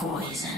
poison.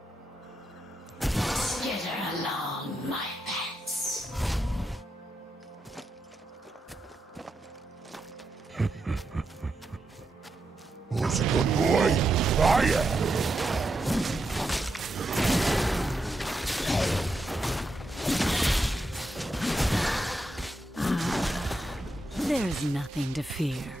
nothing to fear.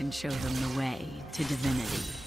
can show them the way to divinity.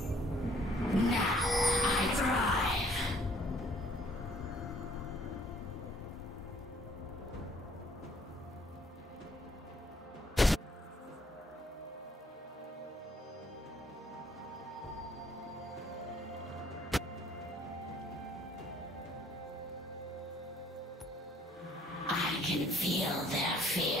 feel their fear.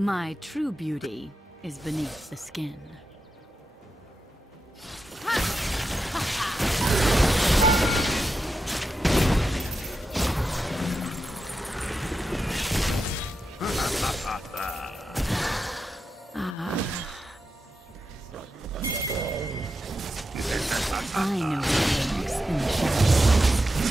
My true beauty is beneath the skin.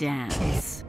Dance.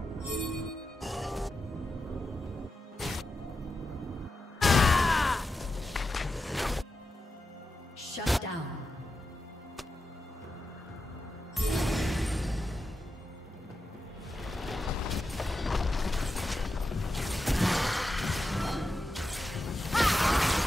Shut down.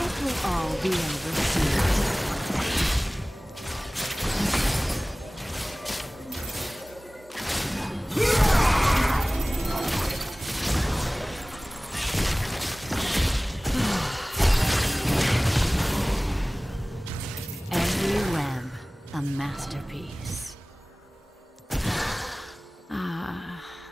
It will all be over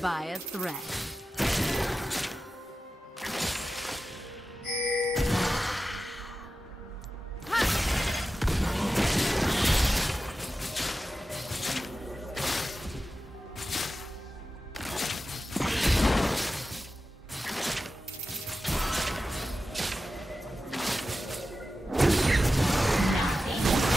by a thread.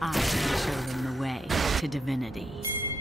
I can show them the way to divinity.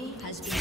Enemy has been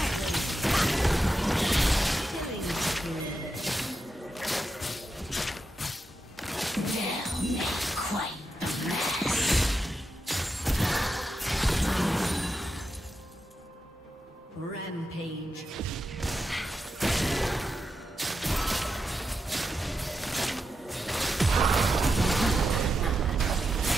make quite the mess. Rampage.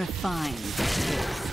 Refined.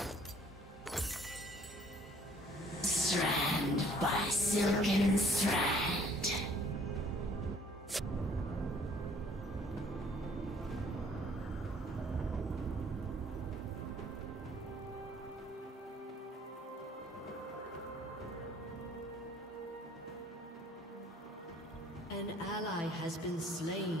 Has been slain.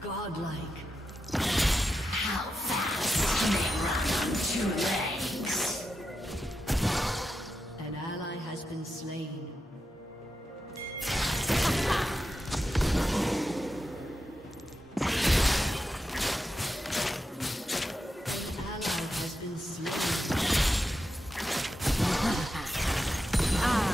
Godlike. How fast they run on two legs? An ally has been slain.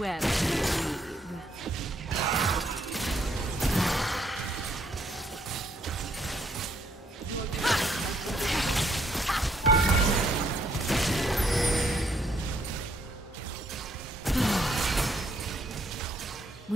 We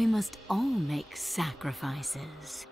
must all make sacrifices.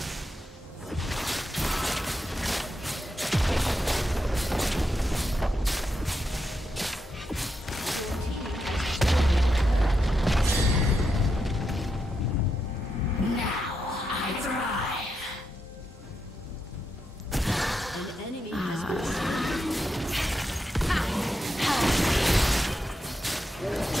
Rise.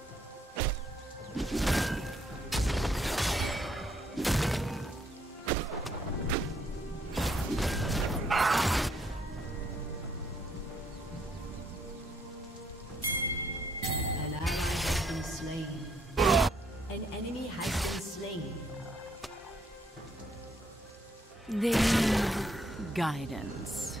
Guidance.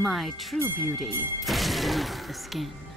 My true beauty beneath the skin.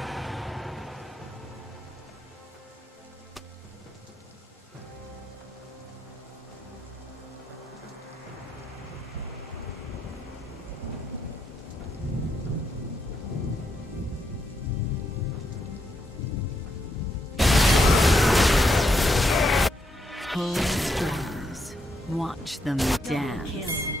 Them dance.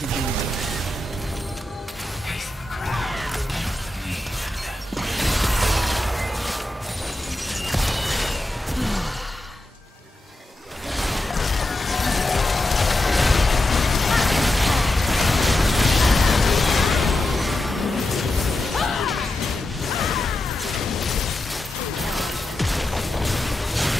Way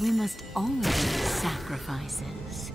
We must all make sacrifices.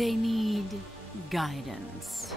They need guidance.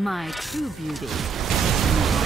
My true beauty